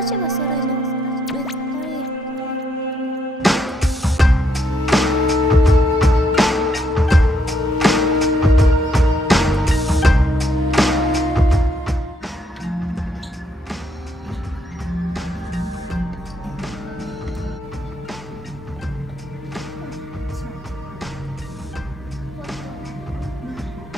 私はそれの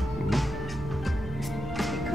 い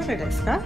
くらですか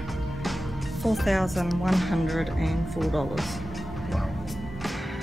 $4,104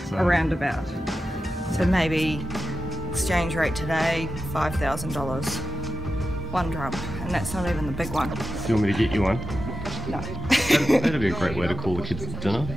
So, around about. So maybe exchange rate today $5,000. One drum, and that's not even the big one. Do you want me to get you one? No. That'd, that'd be a great way to call the kids to dinner.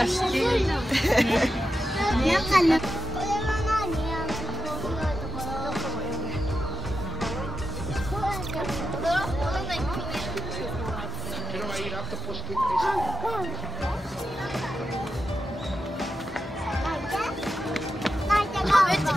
か知ってる。なんかね。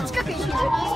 近くに。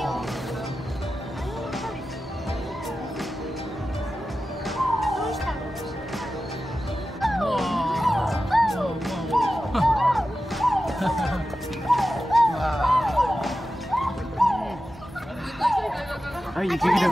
Give it a.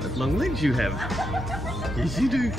What long legs you have. Yes, you do.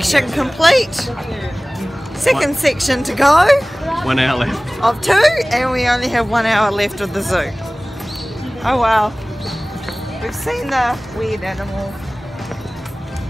Section complete. Second section to go One hour left. of two, and we only have one hour left of the zoo. Oh wow. We've seen the weird animal.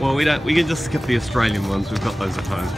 Well, we don't. We can just skip the Australian ones. We've got those at home.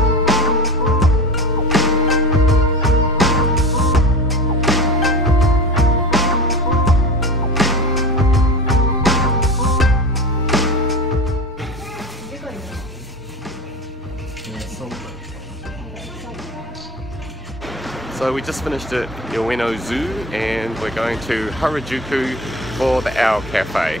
We just finished at Ueno Zoo and we're going to Harajuku for the Owl Cafe.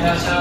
いらっしゃ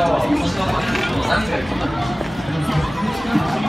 い。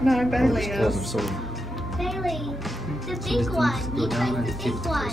No, Bailey is. Bailey? The big one. You take the big one.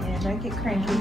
Yeah, don't get cranky.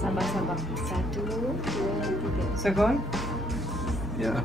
Sabar sabar. Satu, dua, tiga. So go on. Yeah.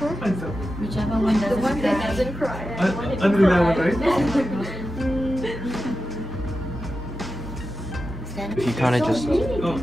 Whichever one doesn't cry. I, I don't know what I Stand If you kind of just, Oh,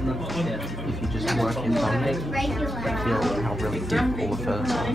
if you just work your thumb, you Regular. feel how really deep all the furs are.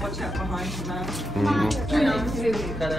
Watch out behind you, man. Mm-hmm. But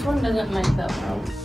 this one doesn't match that well.